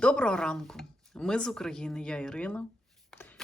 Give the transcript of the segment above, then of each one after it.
Доброго ранку! Ми з України, я Ірина.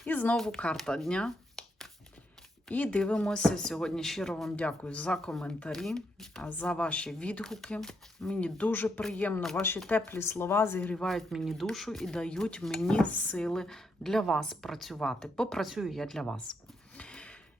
І знову карта дня. І дивимося сьогодні. Щиро вам дякую за коментарі, за ваші відгуки. Мені дуже приємно. Ваші теплі слова зігрівають мені душу і дають мені сили для вас працювати. Попрацюю я для вас.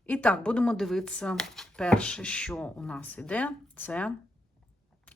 І так, будемо дивитися перше, що у нас іде. Це,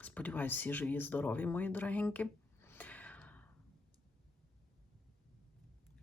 сподіваюся, всі живі, здорові, мої дорогенькі.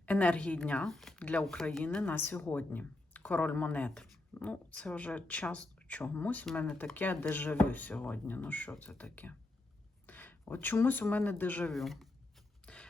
Енергії дня для України на сьогодні. Король монет. Ну, це вже час чомусь у мене таке дежавю сьогодні. Ну, що це таке? От чомусь у мене дежавю.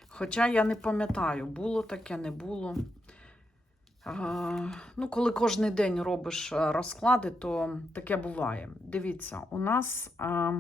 Хоча я не пам'ятаю, було таке, не було. Ну, коли кожен день робиш розклади, то таке буває. Дивіться, у нас а,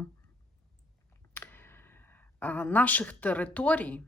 а, наших територій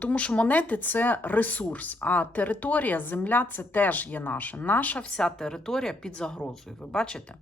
тому що монети це ресурс, а територія, земля це теж є наша. Наша вся територія під загрозою. Ви бачите?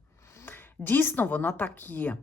Дійсно, вона так є.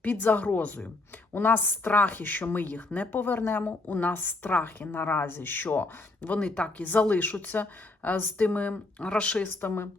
Під загрозою. У нас страхи, що ми їх не повернемо. У нас страхи наразі, що вони так і залишаться е, з тими рашистами.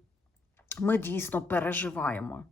Ми дійсно переживаємо.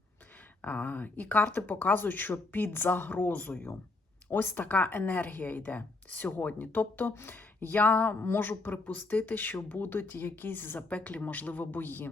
І карти показують, що під загрозою. Ось така енергія йде сьогодні. Тобто я можу припустити, що будуть якісь запеклі, можливо, бої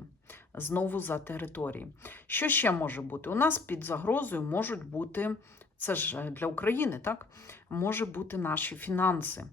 знову за території. Що ще може бути? У нас під загрозою можуть бути, це ж для України, так? Може бути наші фінанси.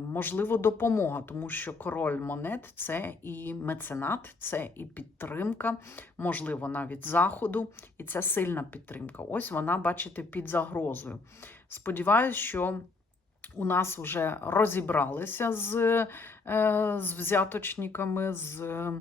Можливо, допомога, тому що король монет це і меценат, це і підтримка, можливо, навіть заходу, і це сильна підтримка. Ось вона, бачите, під загрозою. Сподіваюсь, що у нас вже розібралися з, е, з взяточниками, з е,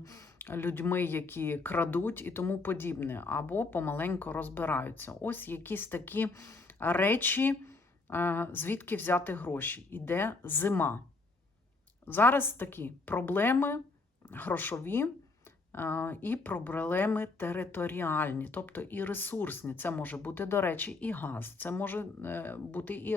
людьми, які крадуть і тому подібне, або помаленько розбираються. Ось якісь такі речі, звідки взяти гроші. Іде зима. Зараз такі проблеми грошові. е, І проблеми територіальні, тобто і ресурсні. Це може бути, до речі, і газ, це може е, бути і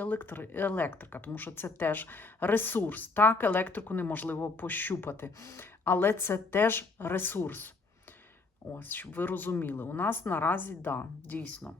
електрика, тому що це теж ресурс. Так, електрику неможливо пощупати, але це теж ресурс. Ось, щоб ви розуміли, у нас наразі, да, дійсно,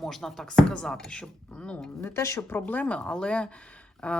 можна так сказати, що ну, не те, що проблеми, але е,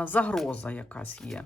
загроза якась є.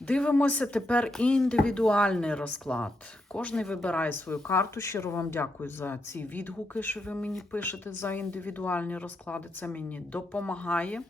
Дивимося тепер індивідуальний розклад. Кожний вибирає свою карту. Щиро вам дякую за ці відгуки, що ви мені пишете за індивідуальні розклади. Це мені допомагає.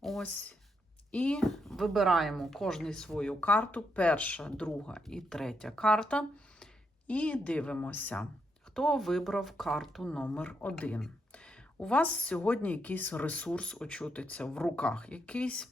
Ось. І вибираємо кожний свою карту. Перша, друга і третя карта. І дивимося, хто вибрав карту номер один. У вас сьогодні якийсь ресурс очутиться в руках, якийсь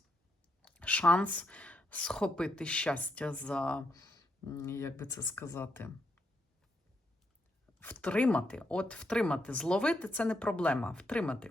шанс схопити щастя за, як би це сказати, втримати. От втримати, зловити це не проблема, втримати.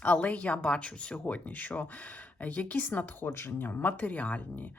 Але я бачу сьогодні, що якісь надходження матеріальні,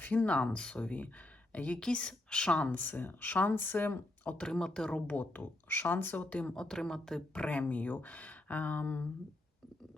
фінансові, якісь шанси, шанси отримати роботу, шанси отримати премію. ем,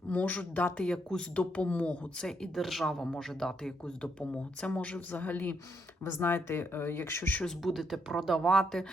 можуть дати якусь допомогу. Це і держава може дати якусь допомогу. Це може взагалі, ви знаєте, е, якщо щось будете продавати, е,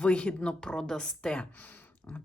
вигідно продасте.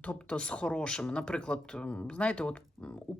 Тобто з хорошими. Наприклад, знаєте, от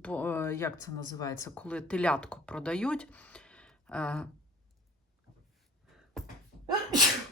е, як це називається, коли телятко продають.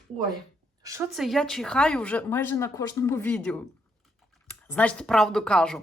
Ой, що це я чихаю вже майже на кожному відео. Значить, правду кажу.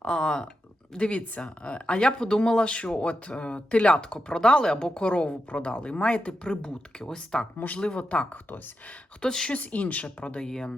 А, дивіться, е, а я подумала, що от е, телятко продали або корову продали, і маєте прибутки. Ось так, можливо, так хтось. Хтось щось інше продає.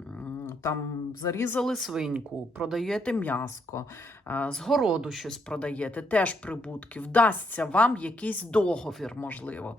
Там зарізали свиньку, продаєте м'яско, е, з городу щось продаєте, теж прибутки. Вдасться вам якийсь договір, можливо.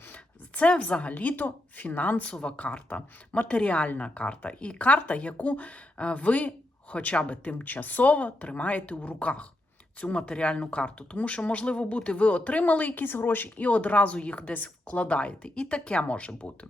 Це взагалі-то фінансова карта, матеріальна карта і карта, яку ви хоча б тимчасово тримаєте в руках цю матеріальну карту. Тому що, можливо бути, ви отримали якісь гроші і одразу їх десь вкладаєте. І таке може бути.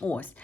Ось.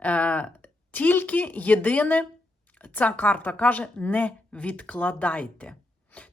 Е, тільки єдине, ця карта каже: не відкладайте.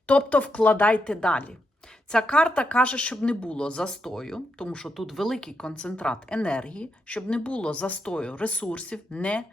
Тобто вкладайте далі. Ця карта каже, щоб не було застою, тому що тут великий концентрат енергії, щоб не було застою ресурсів, не,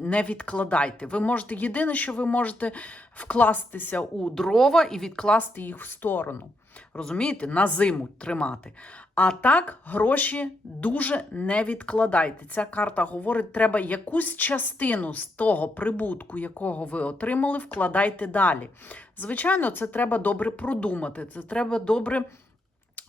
не відкладайте. Ви можете, єдине, що ви можете вкластися у дрова і відкласти їх в сторону. Розумієте, на зиму тримати. А так, гроші дуже не відкладайте. Ця карта говорить, треба якусь частину з того прибутку, якого ви отримали, вкладайте далі. Звичайно, це треба добре продумати, це треба добре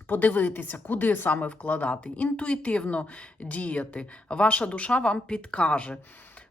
подивитися, куди саме вкладати, інтуїтивно діяти. Ваша душа вам підкаже.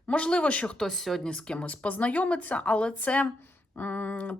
Можливо, що хтось сьогодні з кимось познайомиться, але це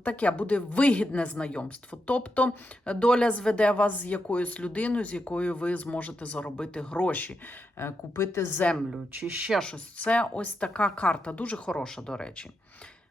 таке буде вигідне знайомство. Тобто доля зведе вас з якоюсь людиною, з якою ви зможете заробити гроші, е, купити землю чи ще щось. Це ось така карта, дуже хороша, до речі.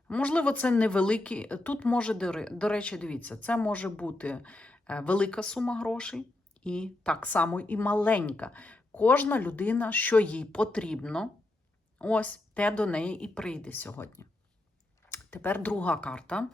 Можливо, це невеликий. Тут може, до речі, дивіться, це може бути велика сума грошей і так само і маленька. Кожна людина, що їй потрібно, ось те до неї і прийде сьогодні. Тепер друга карта.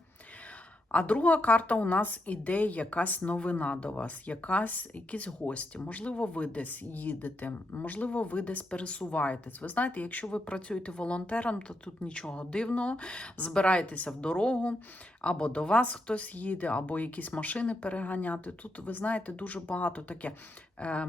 А друга карта у нас іде якась новина до вас, якась, якісь гості. Можливо, ви десь їдете, можливо, ви десь пересуваєтесь. Ви знаєте, якщо ви працюєте волонтером, то тут нічого дивного. Збираєтеся в дорогу, або до вас хтось їде, або якісь машини переганяти. Тут, ви знаєте, дуже багато таке. Е, е,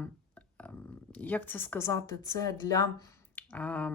як це сказати, це для. Е,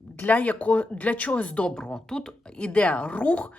для, яко, для чогось доброго. Тут іде рух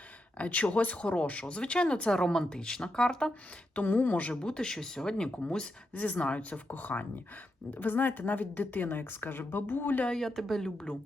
чогось хорошого. Звичайно, це романтична карта, тому може бути, що сьогодні комусь зізнаються в коханні. Ви знаєте, навіть дитина, як скаже, бабуля, я тебе люблю.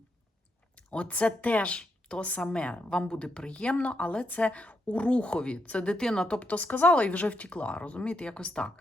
Оце теж то саме. Вам буде приємно, але це у рухові. Це дитина, тобто сказала і вже втікла. Розумієте, якось так.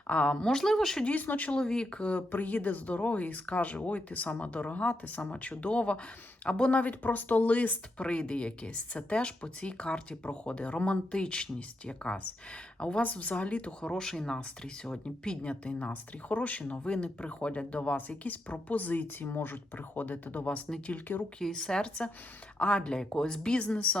А можливо, що дійсно чоловік е, приїде з дороги і скаже: Ой, ти сама дорога, ти сама чудова. Або навіть просто лист прийде якийсь. Це теж по цій карті проходить. Романтичність якась. А у вас взагалі-то хороший настрій сьогодні, піднятий настрій. Хороші новини приходять до вас, якісь пропозиції можуть приходити до вас не тільки руки і серце, а для якогось бізнесу,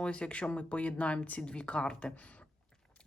ось якщо ми поєднаємо ці дві карти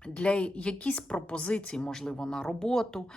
для якісь пропозиції, можливо, на роботу.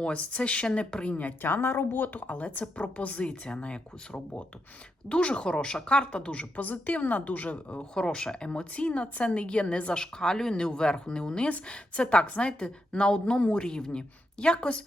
Ось це ще не прийняття на роботу, але це пропозиція на якусь роботу. Дуже хороша карта, дуже позитивна, дуже е, хороша емоційна. Це не є не зашкалює, не вверх, не вниз. Це так, знаєте, на одному рівні. Якось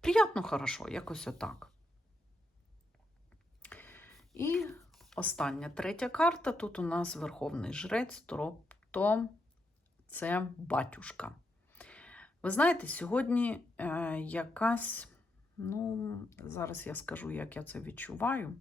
приємно хорошо, якось отак. І остання третя карта. Тут у нас Верховний Жрець, тобто це батюшка. Ви знаєте, сьогодні е, якась, ну, зараз я скажу, як я це відчуваю.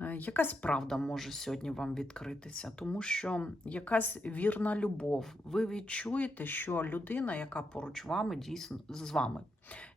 Е, якась правда може сьогодні вам відкритися, тому що якась вірна любов. Ви відчуєте, що людина, яка поруч вами, дійсно з вами,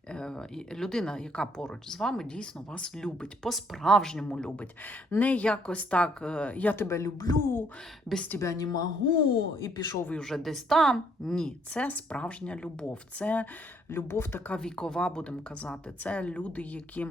е, людина, яка поруч з вами, дійсно вас любить, по-справжньому любить. Не якось так, е, я тебе люблю, без тебе не можу, і пішов і вже десь там. Ні, це справжня любов. Це любов така вікова, будемо казати. Це люди, які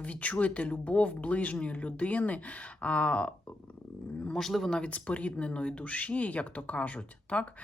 відчуєте любов ближньої людини, а, можливо, навіть спорідненої душі, як то кажуть. так?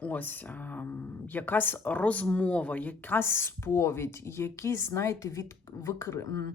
Ось ем, якась розмова, якась сповідь, якісь, знаєте, від, викр... ем,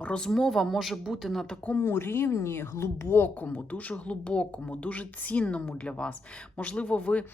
розмова може бути на такому рівні глибокому, дуже глибокому, дуже цінному для вас. Можливо, ви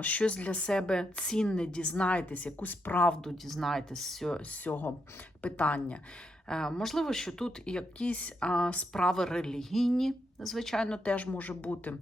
щось для себе цінне дізнаєтесь, якусь правду дізнаєтесь з цього- питання. Е, Можливо, що тут якісь справи релігійні, звичайно, теж може бути.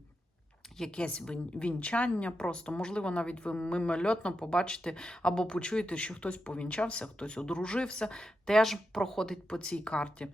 Якесь вінчання, просто, можливо, навіть ви мимольотно побачите або почуєте, що хтось повінчався, хтось одружився, теж проходить по цій карті.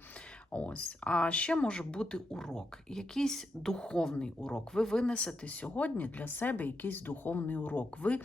Ось. А ще може бути урок, якийсь духовний урок. Ви винесете сьогодні для себе якийсь духовний урок. Ви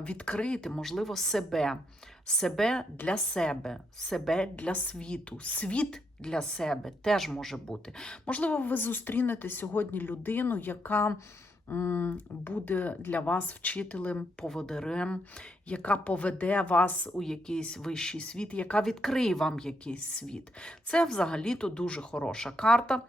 відкриєте, можливо, себе, себе для себе, себе для світу, світ для себе теж може бути. Можливо, ви зустрінете сьогодні людину, яка буде для вас вчителем, поводирем, яка поведе вас у якийсь вищий світ, яка відкриє вам якийсь світ. Це взагалі-то дуже хороша карта.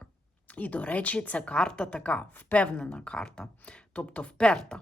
І, до речі, ця карта така впевнена карта, тобто вперта.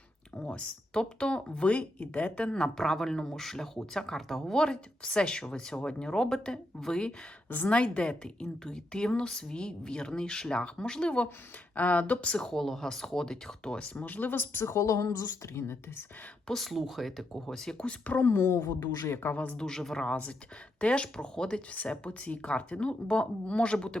Ось, тобто ви йдете на правильному шляху. Ця карта говорить, все, що ви сьогодні робите, ви знайдете інтуїтивно свій вірний шлях. Можливо, е, до психолога сходить хтось, можливо, з психологом зустрінетесь, послухаєте когось, якусь промову дуже, яка вас дуже вразить. Теж проходить все по цій карті. Ну, бо може бути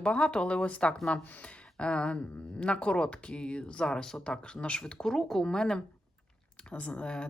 багато, але ось так на, е, на короткий зараз, отак, на швидку руку, у мене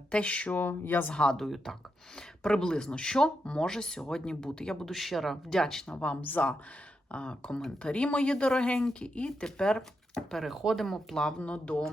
те, що я згадую так. Приблизно, що може сьогодні бути. Я буду щиро вдячна вам за е, коментарі, мої дорогенькі. І тепер переходимо плавно до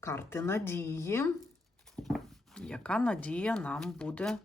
карти надії. Яка надія нам буде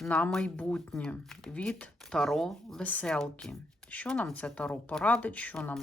на майбутнє від Таро Веселки? Що нам це Таро порадить, що нам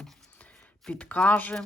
підкаже?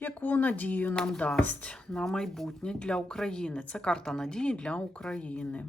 Яку надію нам дасть на майбутнє для України? Це карта надії для України.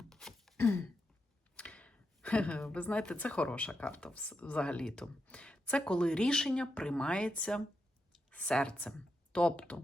Ви знаєте, це хороша карта взагалі-то. Це коли рішення приймається серцем. Тобто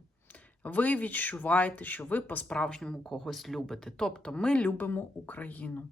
ви відчуваєте, що ви по-справжньому когось любите. Тобто ми любимо Україну.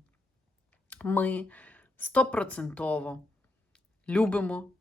Ми стопроцентово любимо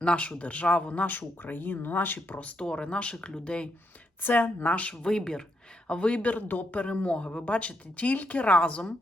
нашу державу, нашу Україну, наші простори, наших людей. Це наш вибір. Вибір до перемоги. Ви бачите, тільки разом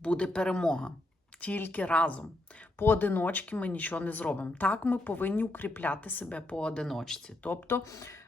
буде перемога. Тільки разом. Поодиночки ми нічого не зробимо. Так, ми повинні укріпляти себе поодиночці. Тобто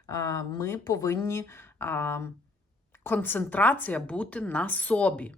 е, ми повинні концентрація бути на собі.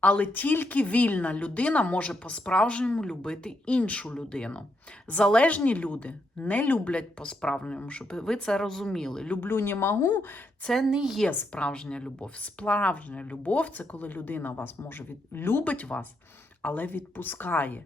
Але тільки вільна людина може по-справжньому любити іншу людину. Залежні люди не люблять по-справжньому, щоб ви це розуміли. Люблю, не могу це не є справжня любов. Справжня любов це коли людина вас може від... любить вас, але відпускає,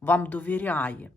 вам довіряє.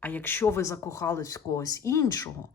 А якщо ви закохались в когось іншого,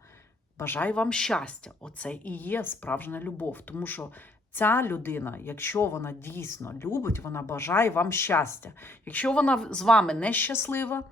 бажаю вам щастя. Оце і є справжня любов. Тому що ця людина, якщо вона дійсно любить, вона бажає вам щастя. Якщо вона з вами нещаслива,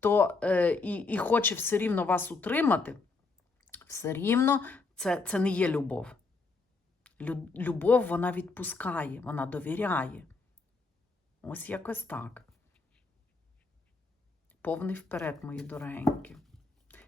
то е, і, і хоче все рівно вас утримати, все рівно це, це не є любов. Любов вона відпускає, вона довіряє. Ось якось так. Повний вперед, мої дорогенькі.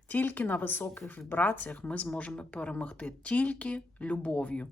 Тільки на високих вібраціях ми зможемо перемогти. Тільки любов'ю.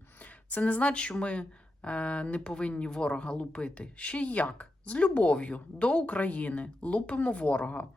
Це не значить, що ми е, не повинні ворога лупити. Ще як? З любов'ю до України лупимо ворога,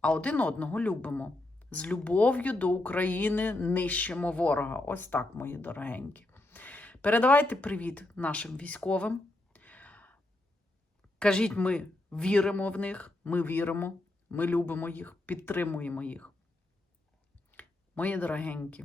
а один одного любимо. З любов'ю до України нищимо ворога. Ось так, мої дорогенькі. Передавайте привіт нашим військовим. Кажіть, ми віримо в них, ми віримо, ми любимо їх, підтримуємо їх. Мої дорогенькі,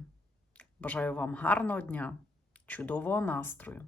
бажаю вам гарного дня, чудового настрою.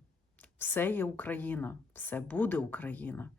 Все є Україна, все буде Україна.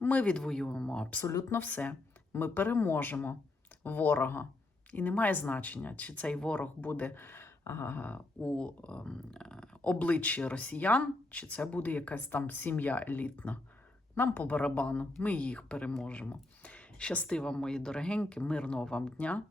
Ми відвоюємо абсолютно все. Ми переможемо ворога. І немає значення, чи цей ворог буде а, у ем, обличчі росіян, чи це буде якась там сім'я елітна. Нам по барабану, ми їх переможемо. Щасти вам, мої дорогенькі, мирного вам дня.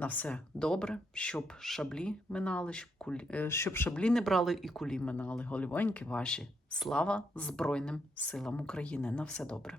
На все добре, щоб шаблі минали, щоб, кулі... е, щоб шаблі не брали і кулі минали. Голівоньки ваші. Слава Збройним силам України. На все добре.